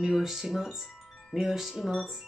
Miłość i moc, miłość i moc,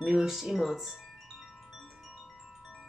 miłość i moc.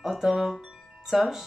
Oto coś,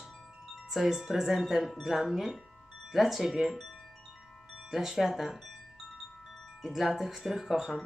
co jest prezentem dla mnie, dla Ciebie, dla świata i dla tych, których kocham.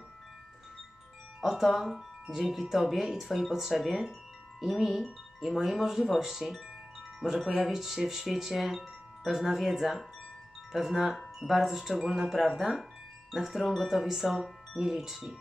Oto dzięki Tobie i Twojej potrzebie i mi i mojej możliwości może pojawić się w świecie pewna wiedza, pewna bardzo szczególna prawda, na którą gotowi są nieliczni.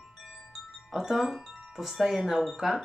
Oto powstaje nauka,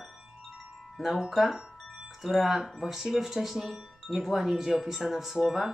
nauka, która właściwie wcześniej nie była nigdzie opisana w słowach,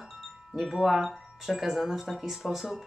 nie była przekazana w taki sposób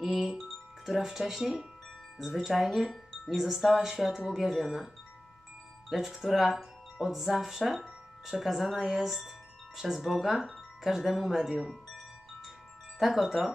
i która wcześniej zwyczajnie nie została światu objawiona, lecz która od zawsze przekazana jest przez Boga każdemu medium. Tak oto,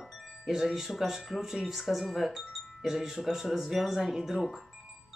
jeżeli szukasz kluczy i wskazówek, jeżeli szukasz rozwiązań i dróg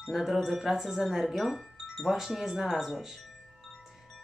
na drodze pracy z energią, właśnie je znalazłeś.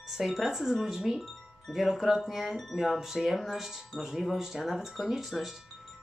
W swojej pracy z ludźmi wielokrotnie miałam przyjemność, możliwość, a nawet konieczność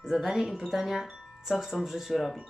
zadania im pytania, co chcą w życiu robić.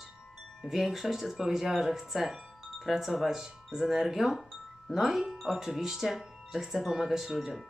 Większość odpowiedziała, że chce pracować z energią, no i oczywiście, że chce pomagać ludziom.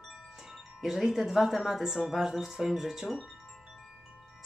Jeżeli te dwa tematy są ważne w Twoim życiu,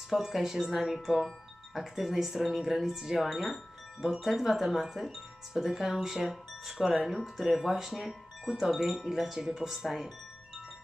spotkaj się z nami po aktywnej stronie granicy działania, bo te dwa tematy spotykają się w szkoleniu, które właśnie ku Tobie i dla Ciebie powstaje.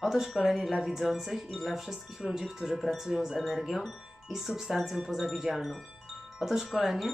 Oto szkolenie dla widzących i dla wszystkich ludzi, którzy pracują z energią i substancją pozawidzialną. Oto szkolenie,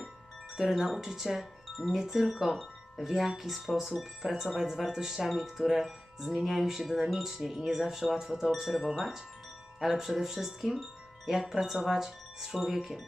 które nauczy Cię nie tylko w jaki sposób pracować z wartościami, które zmieniają się dynamicznie i nie zawsze łatwo to obserwować, ale przede wszystkim jak pracować z człowiekiem,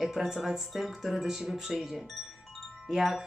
jak pracować z tym, który do Ciebie przyjdzie, jak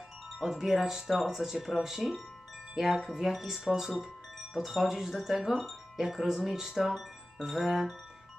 odbierać to, o co Cię prosi, jak w jaki sposób podchodzić do tego, jak rozumieć to w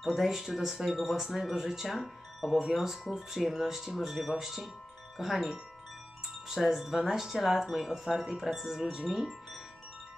podejściu do swojego własnego życia, obowiązków, przyjemności, możliwości. Kochani, przez 12 lat mojej otwartej pracy z ludźmi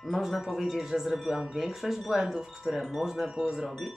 można powiedzieć, że zrobiłam większość błędów, które można było zrobić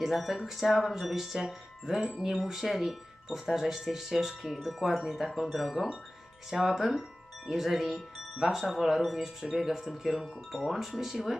i dlatego chciałabym, żebyście Wy nie musieli powtarzać tej ścieżki dokładnie taką drogą. Chciałabym, jeżeli Wasza wola również przebiega w tym kierunku, połączmy siły,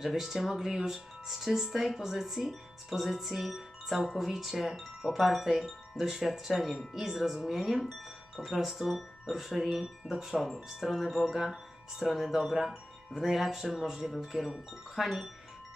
żebyście mogli już z czystej pozycji, z pozycji całkowicie popartej doświadczeniem i zrozumieniem, po prostu ruszyli do przodu, w stronę Boga, w stronę dobra, w najlepszym możliwym kierunku. Kochani,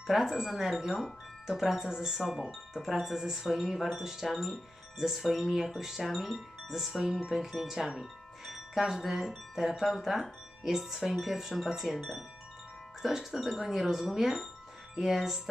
praca z energią to praca ze sobą, to praca ze swoimi wartościami, ze swoimi jakościami, ze swoimi pęknięciami. Każdy terapeuta jest swoim pierwszym pacjentem. Ktoś, kto tego nie rozumie, jest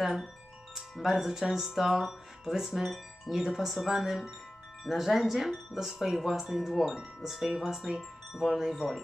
bardzo często, powiedzmy, niedopasowanym narzędziem do swoich własnych dłoni, do swojej własnej wolnej woli.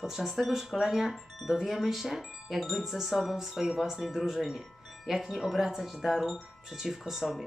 Podczas tego szkolenia dowiemy się, jak być ze sobą w swojej własnej drużynie, jak nie obracać daru przeciwko sobie.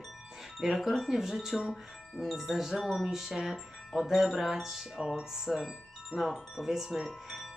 Wielokrotnie w życiu mm, zdarzyło mi się odebrać od, no powiedzmy,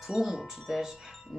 tłumu, czy też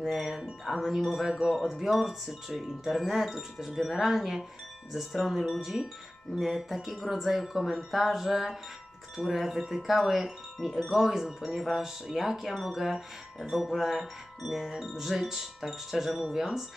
e, anonimowego odbiorcy, czy internetu, czy też generalnie ze strony ludzi, e, takiego rodzaju komentarze, które wytykały mi egoizm, ponieważ jak ja mogę w ogóle żyć, tak szczerze mówiąc,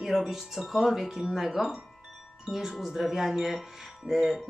i robić cokolwiek innego niż uzdrawianie e,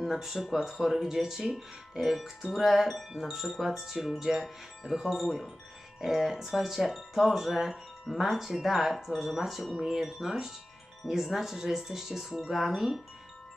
na przykład chorych dzieci, e, które na przykład ci ludzie wychowują. E, Słuchajcie, to, że macie dar, to, że macie umiejętność, nie znaczy, że jesteście sługami,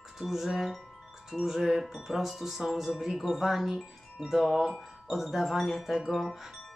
którzy, którzy po prostu są zobligowani do oddawania tego,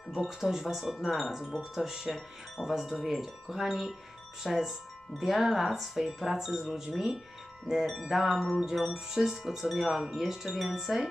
bo ktoś Was odnalazł, bo ktoś się o Was dowiedział. Kochani, przez wiele lat swojej pracy z ludźmi e, dałam ludziom wszystko, co miałam i jeszcze więcej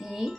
i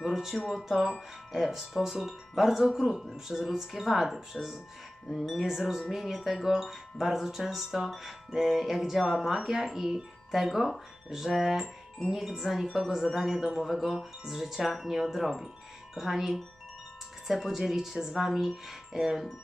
wróciło to e, w sposób bardzo okrutny, przez ludzkie wady, przez niezrozumienie tego bardzo często, e, jak działa magia i tego, że nikt za nikogo zadania domowego z życia nie odrobi. Kochani, chcę podzielić się z Wami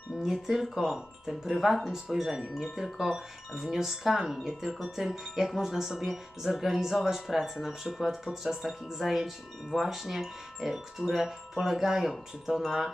nie tylko tym prywatnym spojrzeniem, nie tylko wnioskami, nie tylko tym, jak można sobie zorganizować pracę, na przykład podczas takich zajęć właśnie, e, które polegają czy to na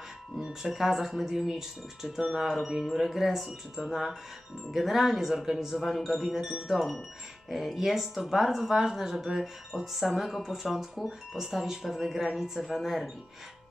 przekazach mediumicznych, czy to na robieniu regresu, czy to na generalnie zorganizowaniu gabinetu w domu. E, Jest to bardzo ważne, żeby od samego początku postawić pewne granice w energii.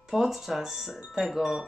Podczas tego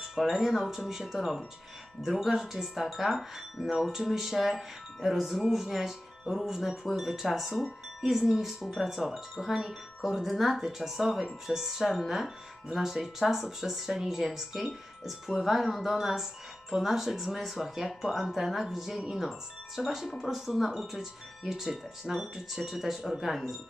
szkolenia nauczymy się to robić. Druga rzecz jest taka, nauczymy się rozróżniać różne pływy czasu i z nimi współpracować. Kochani, koordynaty czasowe i przestrzenne w naszej czasoprzestrzeni ziemskiej spływają do nas po naszych zmysłach, jak po antenach w dzień i noc. Trzeba się po prostu nauczyć je czytać, nauczyć się czytać organizm,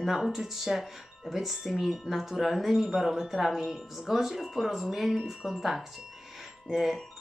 nauczyć się być z tymi naturalnymi barometrami w zgodzie, w porozumieniu i w kontakcie. E,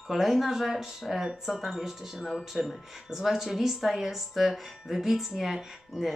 Kolejna rzecz, e, co tam jeszcze się nauczymy. Słuchajcie, lista jest e, wybitnie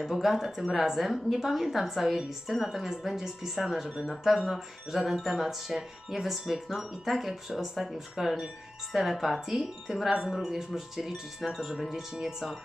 bogata tym razem. Nie pamiętam całej listy, natomiast będzie spisana, żeby na pewno żaden temat się nie wysmyknął. I tak jak przy ostatnim szkoleniu z telepatii, tym razem również możecie liczyć na to, że będziecie nieco,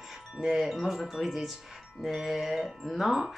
można powiedzieć, no,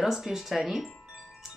rozpieszczeni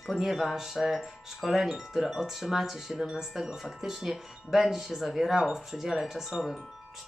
ponieważ e, szkolenie, które otrzymacie 17 faktycznie będzie się zawierało w przedziale czasowym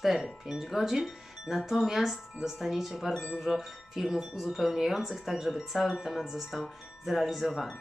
4-5 godzin, natomiast dostaniecie bardzo dużo filmów uzupełniających, tak żeby cały temat został zrealizowany.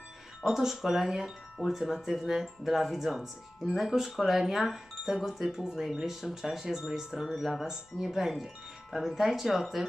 Oto szkolenie ultimatywne dla widzących. Innego szkolenia tego typu w najbliższym czasie z mojej strony dla Was nie będzie. Pamiętajcie o tym,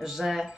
że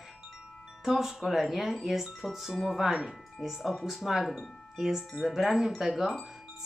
to szkolenie jest podsumowaniem, jest opus magnum, jest zebraniem tego,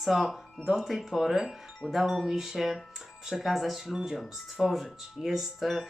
co do tej pory udało mi się przekazać ludziom, stworzyć. Jest e,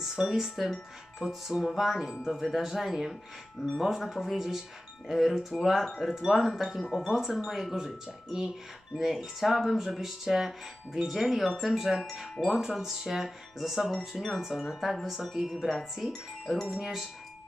swoistym podsumowaniem do wydarzeniem, można powiedzieć, e, rytua, rytualnym takim owocem mojego życia. I e, chciałabym, żebyście wiedzieli o tym, że łącząc się z osobą czyniącą na tak wysokiej wibracji, również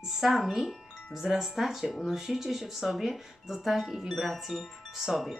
sami wzrastacie, unosicie się w sobie do takiej wibracji w sobie.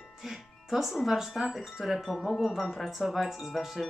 To są warsztaty, które pomogą Wam pracować z Waszym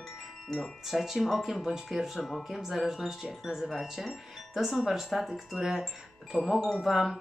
no, trzecim okiem bądź pierwszym okiem, w zależności jak nazywacie. To są warsztaty, które pomogą Wam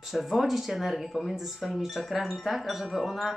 przewodzić energię pomiędzy swoimi czakrami tak, ażeby ona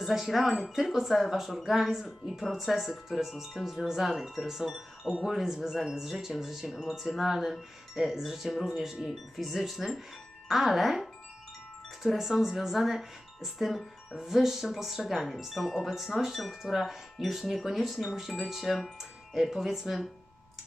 zasilała nie tylko cały Wasz organizm i procesy, które są z tym związane, które są ogólnie związane z życiem, z życiem emocjonalnym, e, z życiem również i fizycznym, ale które są związane z tym wyższym postrzeganiem, z tą obecnością, która już niekoniecznie musi być, e, e, powiedzmy,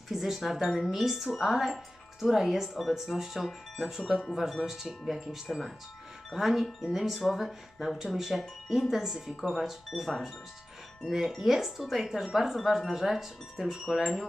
fizyczna w danym miejscu, ale która jest obecnością na przykład uważności w jakimś temacie. Kochani, innymi słowy, nauczymy się intensyfikować uważność. Y, Jest tutaj też bardzo ważna rzecz w tym szkoleniu,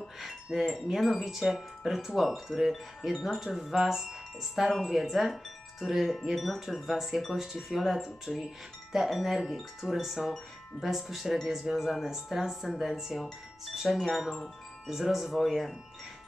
y, mianowicie rytuał, który jednoczy w Was starą wiedzę, który jednoczy w Was jakości fioletu, czyli te energie, które są bezpośrednio związane z transcendencją, z przemianą, z rozwojem,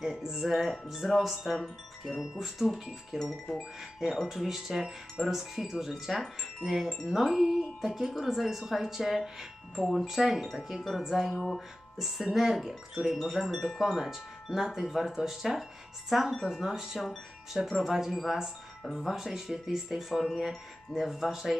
y, ze wzrostem kierunku sztuki, w kierunku e, oczywiście rozkwitu życia. E, No i takiego rodzaju, słuchajcie, połączenie, takiego rodzaju synergia, której możemy dokonać na tych wartościach, z całą pewnością przeprowadzi Was w Waszej świetlistej formie, w Waszej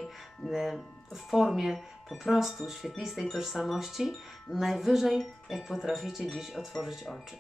e, formie po prostu świetlistej tożsamości, najwyżej jak potraficie dziś otworzyć oczy.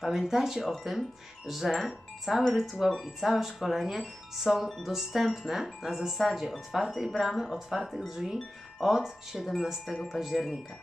Pamiętajcie o tym, że cały rytuał i całe szkolenie są dostępne na zasadzie otwartej bramy, otwartych drzwi od 17 października.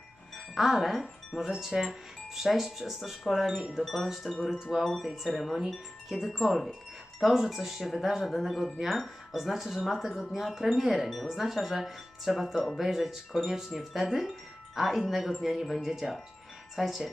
Ale możecie przejść przez to szkolenie i dokonać tego rytuału, tej ceremonii kiedykolwiek. To, że coś się wydarza danego dnia, oznacza, że ma tego dnia premierę. Nie oznacza, że trzeba to obejrzeć koniecznie wtedy, a innego dnia nie będzie działać. Słuchajcie,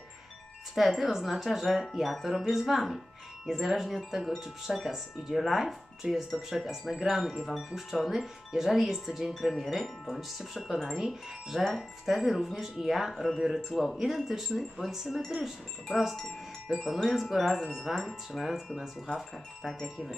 wtedy oznacza, że ja to robię z Wami. Niezależnie od tego, czy przekaz idzie live, czy jest to przekaz nagrany i Wam puszczony, jeżeli jest to dzień premiery, bądźcie przekonani, że wtedy również i ja robię rytuał identyczny bądź symetryczny, po prostu wykonując go razem z Wami, trzymając go na słuchawkach, tak jak i Wy.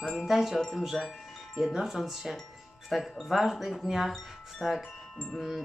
Pamiętajcie o tym, że jednocząc się w tak ważnych dniach, w tak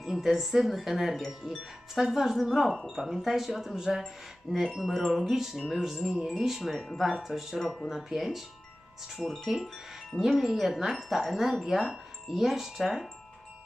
intensywnych energiach i w tak ważnym roku. Pamiętajcie o tym, że n- numerologicznie my już zmieniliśmy wartość roku na 5 z czwórki. Niemniej jednak ta energia jeszcze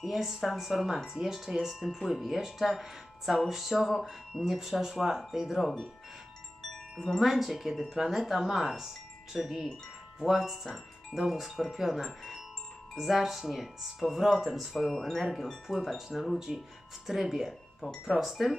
jest w transformacji, jeszcze jest w tym pływie, jeszcze całościowo nie przeszła tej drogi. W momencie, kiedy planeta Mars, czyli władca domu Skorpiona, zacznie z powrotem swoją energią wpływać na ludzi w trybie prostym,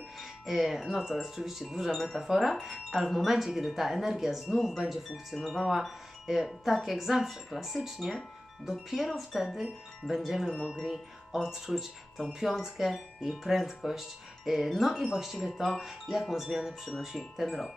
e, no to jest oczywiście duża metafora, ale w momencie, kiedy ta energia znów będzie funkcjonowała e, tak jak zawsze, klasycznie, dopiero wtedy będziemy mogli odczuć tą piątkę, jej prędkość, e, no i właściwie to, jaką zmianę przynosi ten rok.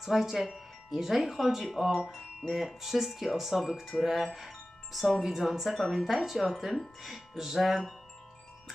Słuchajcie, jeżeli chodzi o wszystkie osoby, które są widzące, pamiętajcie o tym, że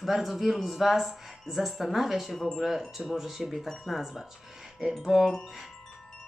bardzo wielu z Was zastanawia się w ogóle, czy może siebie tak nazwać, E, bo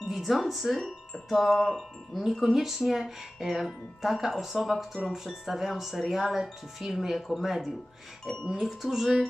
widzący to niekoniecznie e, taka osoba, którą przedstawiają seriale czy filmy jako medium. E, Niektórzy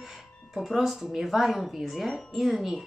po prostu miewają wizję, inni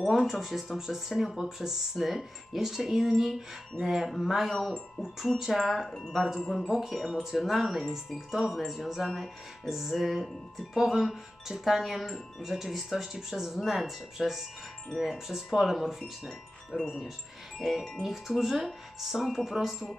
łączą się z tą przestrzenią poprzez sny, jeszcze inni e, mają uczucia bardzo głębokie, emocjonalne, instynktowne, związane z typowym czytaniem rzeczywistości przez wnętrze, przez, e, przez pole morficzne również. E, Niektórzy są po prostu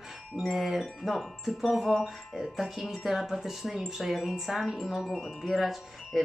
no, typowo takimi telepatycznymi przejawieńcami i mogą odbierać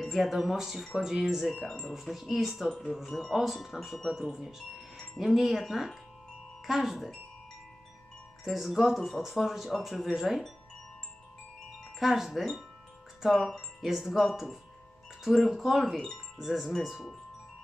wiadomości w kodzie języka od różnych istot, do różnych osób na przykład również. Niemniej jednak każdy, kto jest gotów otworzyć oczy wyżej, każdy, kto jest gotów którymkolwiek ze zmysłów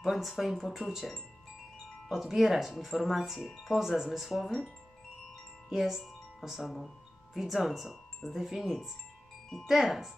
bądź swoim poczuciem odbierać informacje pozazmysłowe, jest osobą widzącą z definicji. I teraz,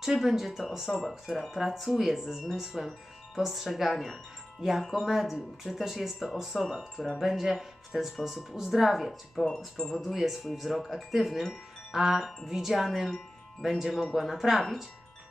czy będzie to osoba, która pracuje ze zmysłem postrzegania jako medium, czy też jest to osoba, która będzie w ten sposób uzdrawiać, bo spowoduje swój wzrok aktywnym, a widzianym będzie mogła naprawić,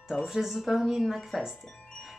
to już jest zupełnie inna kwestia.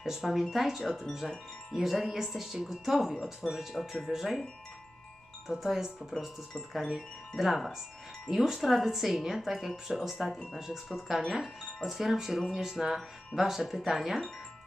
Lecz pamiętajcie o tym, że jeżeli jesteście gotowi otworzyć oczy wyżej, to to jest po prostu spotkanie dla Was. Już tradycyjnie, tak jak przy ostatnich naszych spotkaniach, otwieram się również na Wasze pytania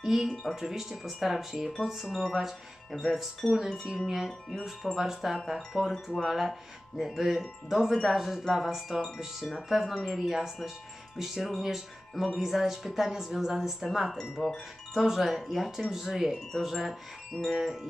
i oczywiście postaram się je podsumować we wspólnym filmie, już po warsztatach, po rytuale, by dowydarzyć dla Was to, byście na pewno mieli jasność, byście również mogli zadać pytania związane z tematem, bo to, że ja czymś żyję i to, że mm,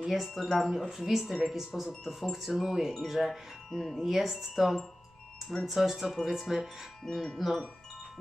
jest to dla mnie oczywiste, w jaki sposób to funkcjonuje i że mm, jest to coś, co powiedzmy, mm, no,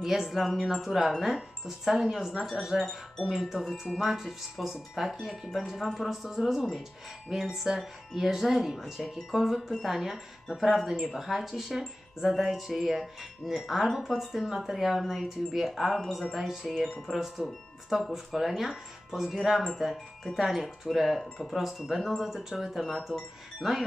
jest dla mnie naturalne, to wcale nie oznacza, że umiem to wytłumaczyć w sposób taki, jaki będzie Wam po prostu zrozumieć. Więc e, jeżeli macie jakiekolwiek pytania, naprawdę nie wahajcie się, zadajcie je mm, albo pod tym materiałem na YouTubie, albo zadajcie je po prostu w toku szkolenia. Pozbieramy te pytania, które po prostu będą dotyczyły tematu, no i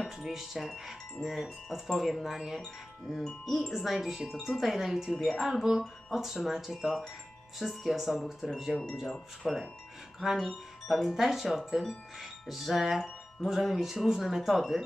oczywiście y, odpowiem na nie Mm, i znajdzie się to tutaj na YouTubie, albo otrzymacie to wszystkie osoby, które wzięły udział w szkoleniu. Kochani, pamiętajcie o tym, że możemy mieć różne metody,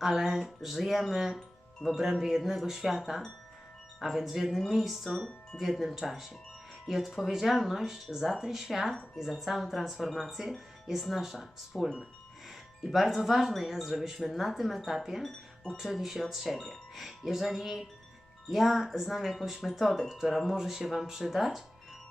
ale żyjemy w obrębie jednego świata, a więc w jednym miejscu, w jednym czasie. I odpowiedzialność za ten świat i za całą transformację jest nasza, wspólna. I bardzo ważne jest, żebyśmy na tym etapie uczyli się od siebie. Jeżeli ja znam jakąś metodę, która może się Wam przydać,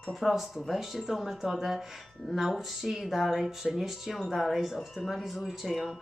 po prostu weźcie tą metodę, nauczcie jej dalej, przenieście ją dalej, zoptymalizujcie ją,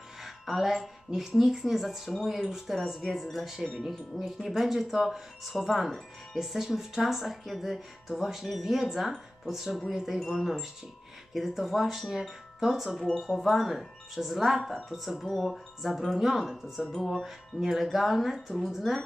ale niech nikt nie zatrzymuje już teraz wiedzy dla siebie, niech, niech nie będzie to schowane. Jesteśmy w czasach, kiedy to właśnie wiedza potrzebuje tej wolności, kiedy to właśnie to, co było chowane przez lata, to, co było zabronione, to, co było nielegalne, trudne,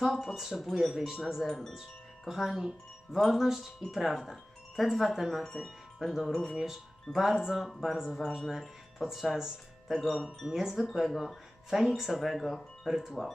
to potrzebuje wyjść na zewnątrz. Kochani, wolność i prawda. Te dwa tematy będą również bardzo, bardzo ważne podczas tego niezwykłego, feniksowego rytuału.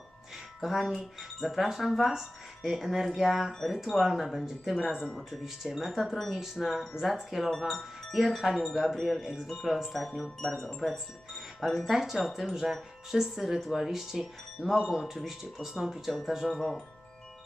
Kochani, zapraszam Was. Y, Energia rytualna będzie tym razem oczywiście metatroniczna, zatkielowa i Archanioł Gabriel, jak zwykle ostatnio, bardzo obecny. Pamiętajcie o tym, że wszyscy rytualiści mogą oczywiście postąpić ołtarzowo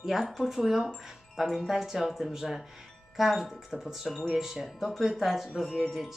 jak poczują. Pamiętajcie o tym, że każdy, kto potrzebuje się dopytać, dowiedzieć,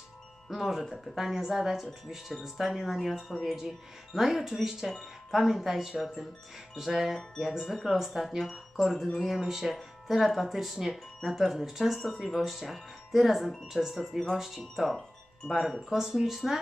może te pytania zadać, oczywiście dostanie na nie odpowiedzi. No i oczywiście pamiętajcie o tym, że jak zwykle ostatnio koordynujemy się telepatycznie na pewnych częstotliwościach. Te razem częstotliwości to barwy kosmiczne,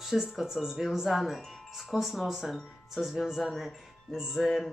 wszystko co związane z kosmosem, co związane z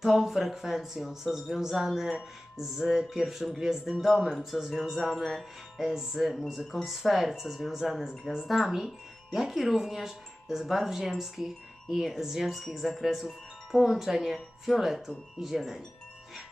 tą frekwencją, co związane z pierwszym gwiezdnym domem, co związane e, z muzyką sfer, co związane z gwiazdami, jak i również z barw ziemskich i z ziemskich zakresów połączenie fioletu i zieleni.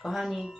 Kochani,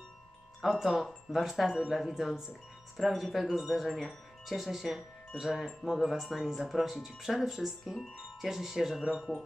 oto warsztaty dla widzących z prawdziwego zdarzenia. Cieszę się, że mogę Was na nie zaprosić i przede wszystkim cieszę się, że w roku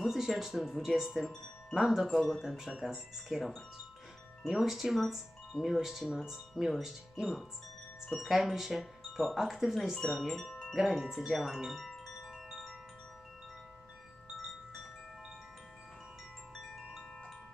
2020 mam do kogo ten przekaz skierować. Miłość i moc, miłość i moc, miłość i moc. Spotkajmy się po aktywnej stronie granicy działania.